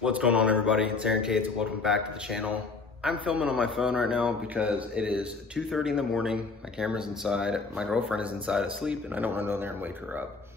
What's going on everybody? It's Aaron Cates and welcome back to the channel. I'm filming on my phone right now because it is 2.30 in the morning. My camera's inside. My girlfriend is inside asleep and I don't want to go in there and wake her up.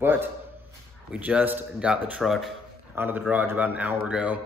But we just got the truck out of the garage about an hour ago.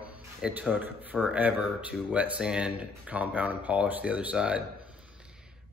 It took forever to wet sand, compound, and polish the other side.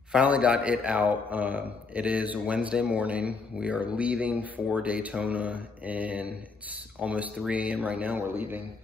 Finally got it out. Um, it is Wednesday morning. We are leaving for Daytona and it's almost 3 a.m. right now. We're leaving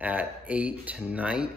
at 8 tonight.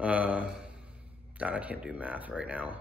Uh, God, I can't do math right now.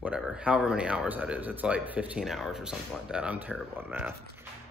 Whatever, however many hours that is. It's like 15 hours or something like that. I'm terrible at math.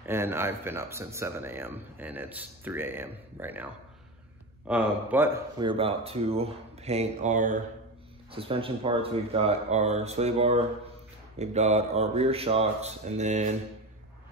And I've been up since 7 a.m. and it's 3 a.m. right now. Uh, but we're about to paint our suspension parts, we've got our sway bar, we've got our rear shocks, and then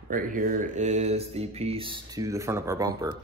right here is the piece to the front of our bumper.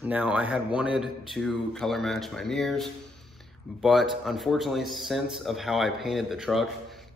Now I had wanted to color match my mirrors, but unfortunately, since of how I painted the truck,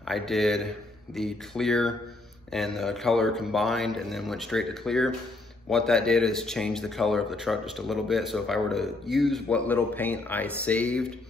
I did the clear and the color combined and then went straight to clear. What that did is change the color of the truck just a little bit. So if I were to use what little paint I saved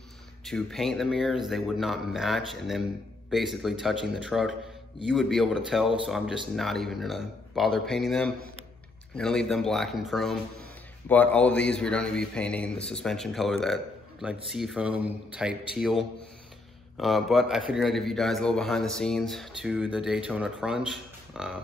to paint the mirrors, they would not match and then basically touching the truck, you would be able to tell. So I'm just not even gonna bother painting them. I'm gonna leave them black and chrome. But all of these, we're gonna be painting the suspension color that like seafoam type teal. Uh, but I figured I'd give you guys a little behind the scenes to the Daytona Crunch. Uh,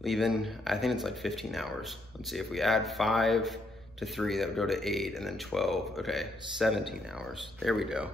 leaving, I think it's like 15 hours. Let's see if we add five, to three, that would go to eight, and then 12. Okay, 17 hours. There we go.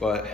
But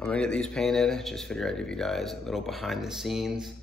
I'm gonna get these painted. Just figure I'd give you guys a little behind the scenes.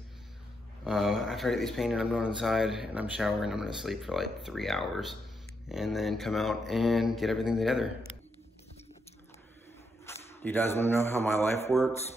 Uh, after I get these painted, I'm going inside and I'm showering. I'm gonna sleep for like three hours and then come out and get everything together. Do you guys wanna know how my life works?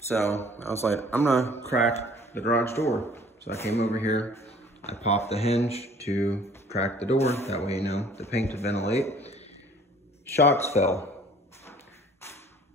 So I was like, I'm gonna crack the garage door. So I came over here, I popped the hinge to crack the door. That way you know the paint to ventilate. Shocks fell.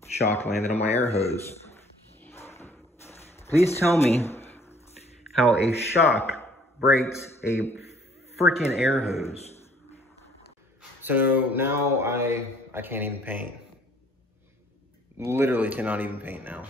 Shock landed on my air hose. Please tell me how a shock breaks a freaking air hose. So now I, I can't even paint. Literally cannot even paint now.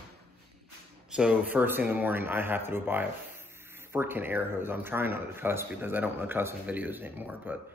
So first thing in the morning, I have to go buy a freaking air hose. I'm trying not to cuss because I don't want to cuss in videos anymore, but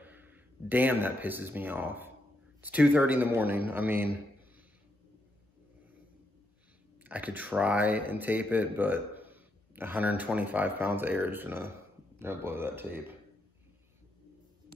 damn, that pisses me off. It's 2.30 in the morning. I mean, I could try and tape it, but 125 pounds of air is gonna, blow that tape.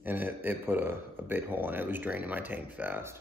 And it, it put a, a big hole in it. It was draining my tank fast.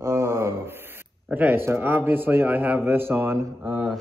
Oh. Okay, so obviously I have this on. Uh,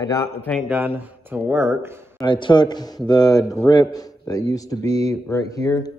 I got the paint done to work. I took the grip that used to be right here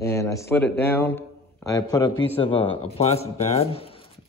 and I slid it down. I put a piece of a, a plastic pad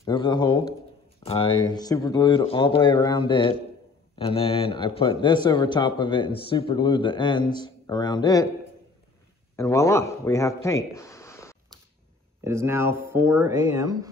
over the hole. I super glued all the way around it and then I put this over top of it and super glued the ends around it and voila, we have paint. It is now 4 a.m.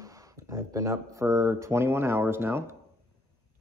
I've been up for 21 hours now.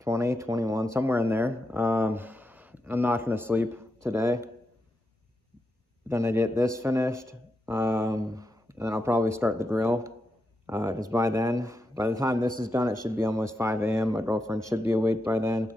20, 21, somewhere in there. Um, I'm not going to sleep today. Then I get this finished, um, and then I'll probably start the grill. Uh, by then, by the time this is done, it should be almost 5 a.m. My girlfriend should be awake by then.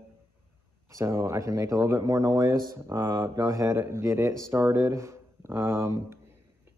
So I can make a little bit more noise. Uh, go ahead and get it started. Um,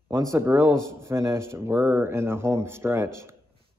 once the grill's finished, we're in the home stretch.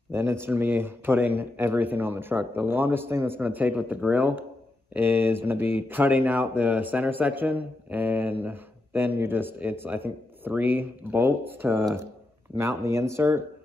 Then it's gonna be putting everything on the truck. The longest thing that's gonna take with the grill is gonna be cutting out the center section and then you just, it's I think three bolts to mount the insert.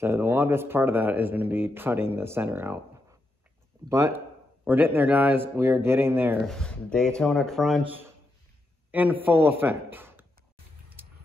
So the longest part of that is gonna be cutting the center out. But we're getting there guys, we are getting there. Daytona Crunch in full effect.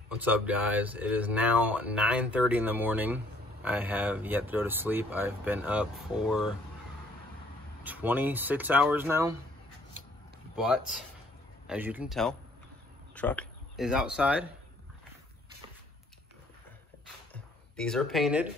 What's up guys? It is now 9.30 in the morning. I have yet to go to sleep. I've been up for 26 hours now. But, as you can tell, truck is outside. These are painted.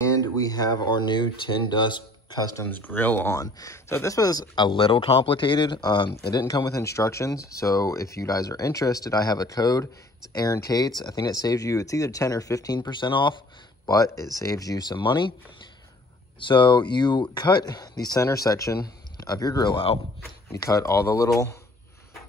And we have our new tin dust Customs grill on. So this was a little complicated. Um, it didn't come with instructions. So if you guys are interested, I have a code. It's Aaron Cates. I think it saves you, it's either 10 or 15% off, but it saves you some money. So you cut the center section of your grill out. You cut all the little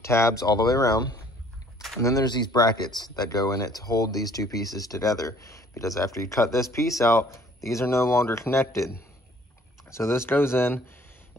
tabs all the way around. And then there's these brackets that go in it to hold these two pieces together. Because after you cut this piece out, these are no longer connected. So this goes in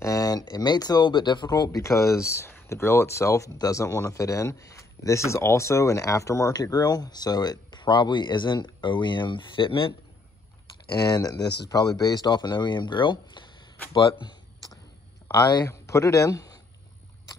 and it makes it a little bit difficult because the grill itself doesn't want to fit in. This is also an aftermarket grill, so it probably isn't OEM fitment. And this is probably based off an OEM grill. But I put it in.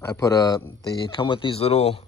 I put a, they come with these little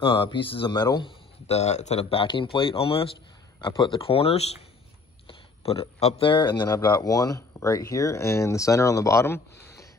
uh, pieces of metal that it's like a backing plate almost. I put the corners put it up there and then I've got one right here in the center on the bottom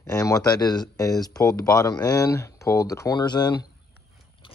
and what that is is pulled the bottom in pulled the corners in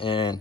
and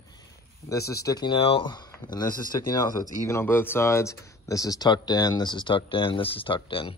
this is sticking out and this is sticking out so it's even on both sides this is tucked in this is tucked in this is tucked in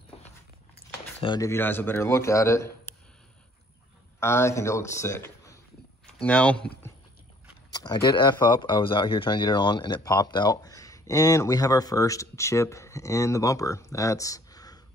so I'll give you guys a better look at it I think it looks sick now I did F up I was out here trying to get it on and it popped out and we have our first chip in the bumper. That's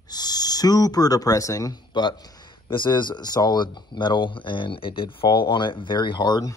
super depressing, but this is solid metal and it did fall on it very hard.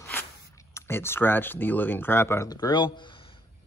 It scratched the living crap out of the grill,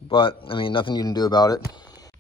but I mean, nothing you can do about it.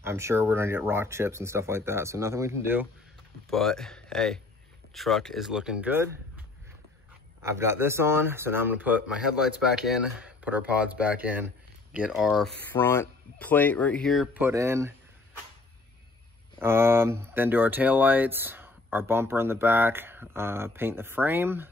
I'm sure we're gonna get rock chips and stuff like that, so nothing we can do. But hey, truck is looking good. I've got this on, so now I'm gonna put my headlights back in, put our pods back in, get our front plate right here put in. Um, then do our tail lights, our bumper in the back, uh, paint the frame.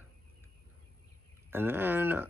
And then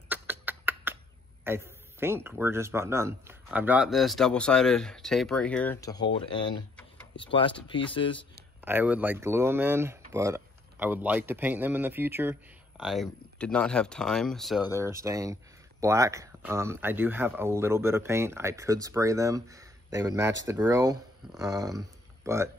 think we're just about done. I've got this double-sided tape right here to hold in these plastic pieces. I would like glue them in, but I would like to paint them in the future. I did not have time, so they're staying black. Um, I do have a little bit of paint. I could spray them. They would match the grill, um, but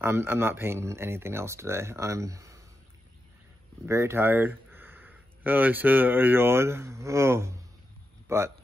I'm, I'm not painting anything else today. I'm very tired. Oh, I said I yawn. Oh. But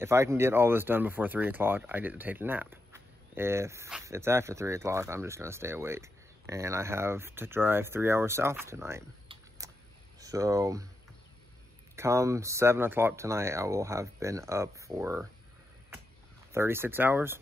if I can get all this done before 3 o'clock, I get to take a nap. If it's after 3 o'clock, I'm just going to stay awake. And I have to drive three hours south tonight. So come 7 o'clock tonight, I will have been up for 36 hours.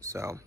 So,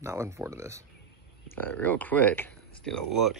not looking forward to this. Right, real quick, let's get a look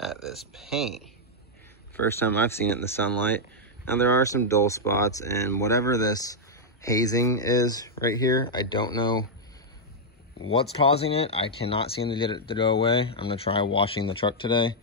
at this paint. First time I've seen it in the sunlight. Now there are some dull spots and whatever this hazing is right here, I don't know what's causing it. I cannot seem to get it to go away. I'm gonna try washing the truck today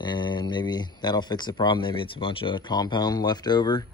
and maybe that'll fix the problem. Maybe it's a bunch of compound left over.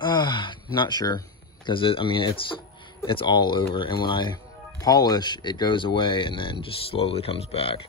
Uh, not sure because it I mean, it's, it's all over. And when I polish, it goes away and then just slowly comes back.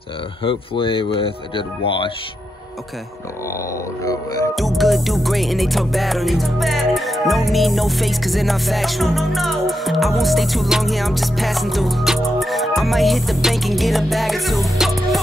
So hopefully with a good wash, Okay. All go away. Do good, do great, and they talk bad on you. No need, no face, cause they're not factual. I won't stay too long here, I'm just passing through. I might hit the bank and get a bag or two.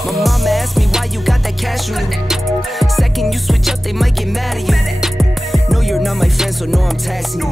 My mama asked me why you got that cash on you. Second you switch up, they might get mad at you. No, you're not my friend, so no, I'm taxing you.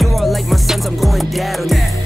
You're all like my sons, I'm going dad on you.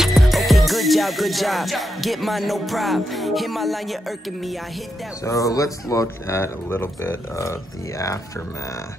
Good job, good job. Get mine, no prob. Hit my line, you're irking me. I hit that. So let's look at a little bit of the aftermath.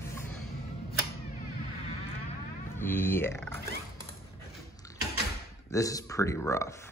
Yeah. This is pretty rough.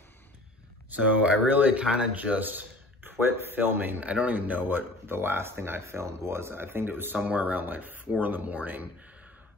So I really kind of just quit filming. I don't even know what the last thing I filmed was. I think it was somewhere around like four in the morning.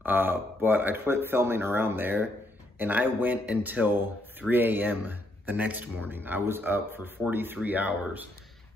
Uh, but I quit filming around there and I went until 3 a.m. the next morning. I was up for 43 hours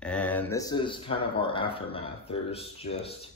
and this is kind of our aftermath. There's just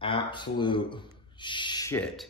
absolute shit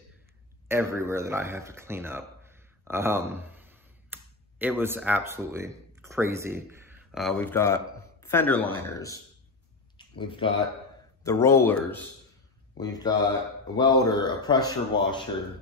everywhere that I have to clean up. Um, it was absolutely crazy. Uh, we've got fender liners. We've got the rollers. We've got a welder, a pressure washer.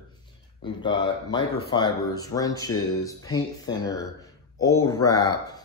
We've got microfibers, wrenches, paint thinner, old wrap,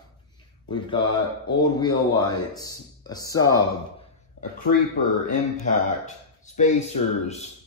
We've got old wheel lights, a sub, a creeper, impact, spacers.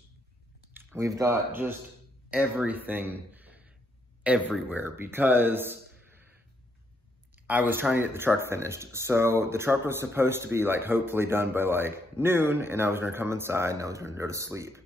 We've got just everything everywhere because I was trying to get the truck finished. So the truck was supposed to be like hopefully done by like noon and I was gonna come inside and I was gonna go to sleep.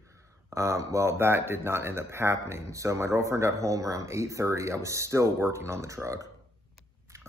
Um, well, that did not end up happening. So my girlfriend got home around 8.30. I was still working on the truck.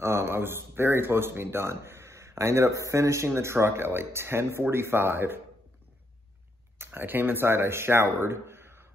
Um, I was very close to being done. I ended up finishing the truck at like 10.45. I came inside, I showered,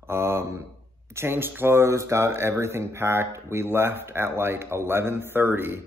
um, changed clothes, got everything packed. We left at like 11.30.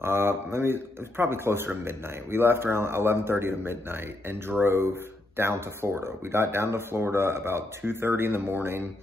Uh, maybe it was probably closer to midnight. We left around 11.30 to midnight and drove down to Florida. We got down to Florida about 2.30 in the morning.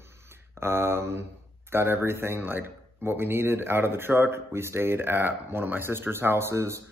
Um, got everything like what we needed out of the truck. We stayed at one of my sister's houses,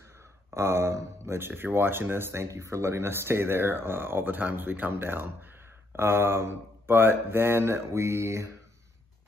um, which if you're watching this, thank you for letting us stay there uh, all the times we come down. Um, but then we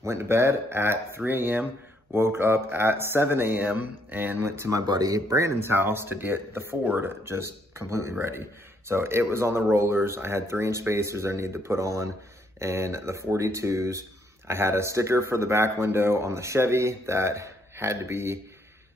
went to bed at 3 a.m., woke up at 7 a.m. and went to my buddy Brandon's house to get the Ford just completely ready. So it was on the rollers. I had three inch spacers I needed to put on and the 42s. I had a sticker for the back window on the Chevy that had to be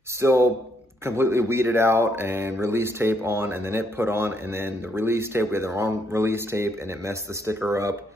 still completely weeded out and release tape on and then it put on and then the release tape, we had the wrong release tape and it messed the sticker up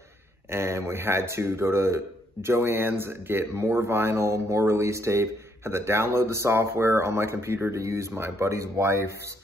and we had to go to Joann's, get more vinyl, more release tape, had to download the software on my computer to use my buddy's wife's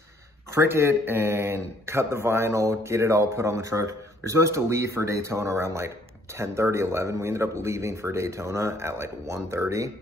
Cricut and cut the vinyl, get it all put on the truck. We are supposed to leave for Daytona around like 10, 30, 11. We ended up leaving for Daytona at like 1.30.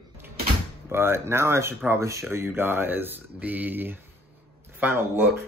But now I should probably show you guys the final look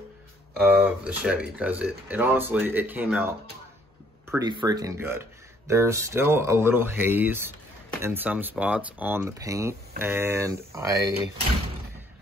of the Chevy because it, it honestly, it came out pretty freaking good. There's still a little haze in some spots on the paint and I,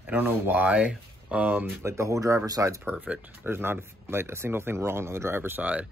I don't know why, um, like the whole driver's side's perfect. There's not a, like a single thing wrong on the driver's side,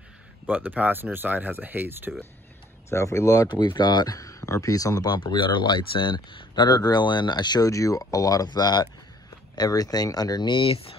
but the passenger side has a haze to it. So if we looked, we've got our piece on the bumper. We got our lights in, got our grill in. I showed you a lot of that. Everything underneath.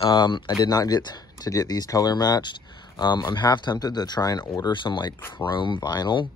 Um, I did not get to get these color matched. Um, I'm half tempted to try and order some like chrome vinyl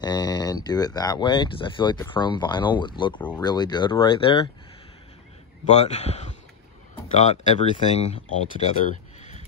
and do it that way because I feel like the chrome vinyl would look really good right there. But got everything all together.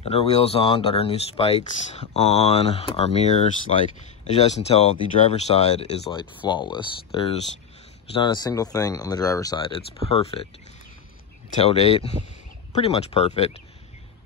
Got our wheels on, got our new spikes on, our mirrors. Like, as you guys can tell, the driver's side is like flawless. There's there's not a single thing on the driver's side. It's perfect. Tailgate, pretty much perfect.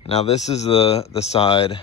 Now this is the, the side,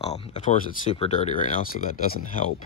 oh, of course it's super dirty right now, so that doesn't help.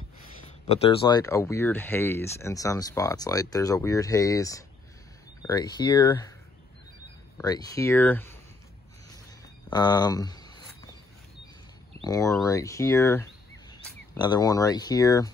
But there's like a weird haze in some spots. Like there's a weird haze right here right here. Um, more right here. Another one right here.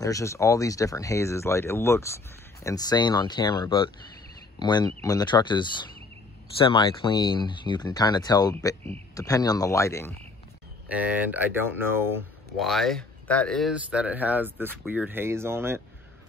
There's just all these different hazes. Like it looks insane on camera, but when when the truck is semi-clean, you can kind of tell depending on the lighting. And I don't know why that is, that it has this weird haze on it.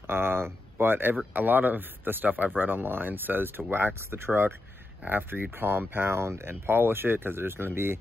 Uh, but every, a lot of the stuff I've read online says to wax the truck after you compound and polish it because there's going to be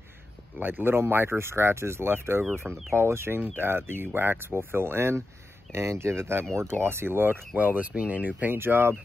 like little micro scratches left over from the polishing that the wax will fill in and give it that more glossy look. Well, this being a new paint job,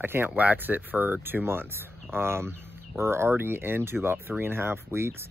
I can't wax it for two months. Um, we're already into about three and a half weeks,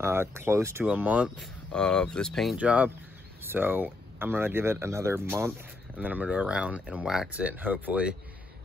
uh, close to a month of this paint job. So I'm gonna give it another month and then I'm gonna go around and wax it. And hopefully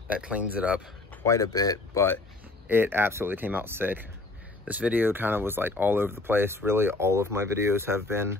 that cleans it up quite a bit, but it absolutely came out sick. This video kind of was like all over the place. Really, all of my videos have been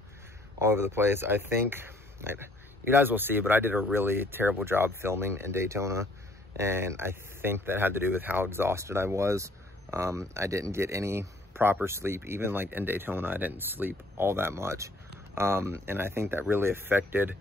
all over the place. I think, like, you guys will see, but I did a really terrible job filming in Daytona. And I think that had to do with how exhausted I was. Um, I didn't get any proper sleep. Even like in Daytona, I didn't sleep all that much. Um, and I think that really affected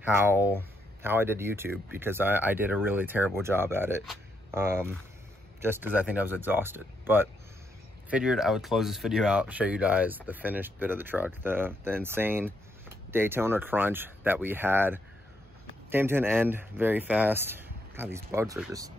how how I did YouTube because I, I did a really terrible job at it. Um, just because I think I was exhausted. But figured I would close this video out, show you guys the finished bit of the truck, the, the insane Daytona crunch that we had. Came to an end very fast. God, these bugs are just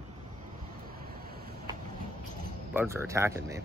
bugs are attacking me.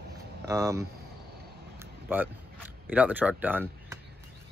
Um, but we got the truck done.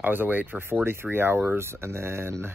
I was awake for 43 hours and then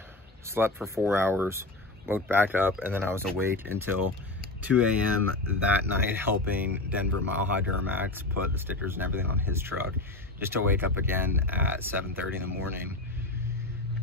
slept for four hours, woke back up, and then I was awake until 2 a.m. that night helping Denver Mile High Duramax put the stickers and everything on his truck just to wake up again at 7.30 in the morning.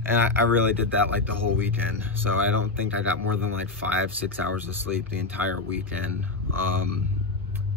And I, I, really did that like the whole weekend. So I don't think I got more than like five, six hours of sleep the entire weekend. Um,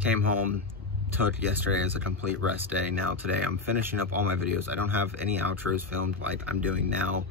came home, took yesterday as a complete rest day. Now today I'm finishing up all my videos. I don't have any outros filmed like I'm doing now.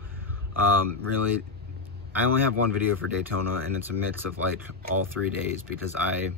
Um, really, I only have one video for Daytona and it's a mix of like all three days because I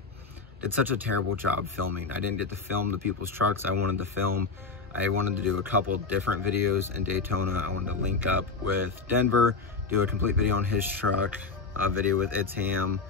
did such a terrible job filming. I didn't get to film the people's trucks I wanted to film. I wanted to do a couple different videos in Daytona. I wanted to link up with Denver, do a complete video on his truck, a video with It's Ham,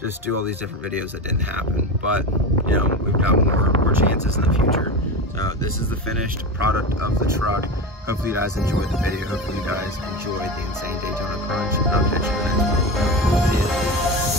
just do all these different videos that didn't happen. But, you know, we've got more, more chances in the future. So this is the finished product of the truck. Hopefully you guys enjoyed the video. Hopefully you guys enjoyed the Insane Daytona Crunch. And I'll catch you in the next one. See you.